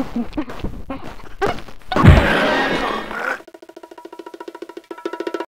Ha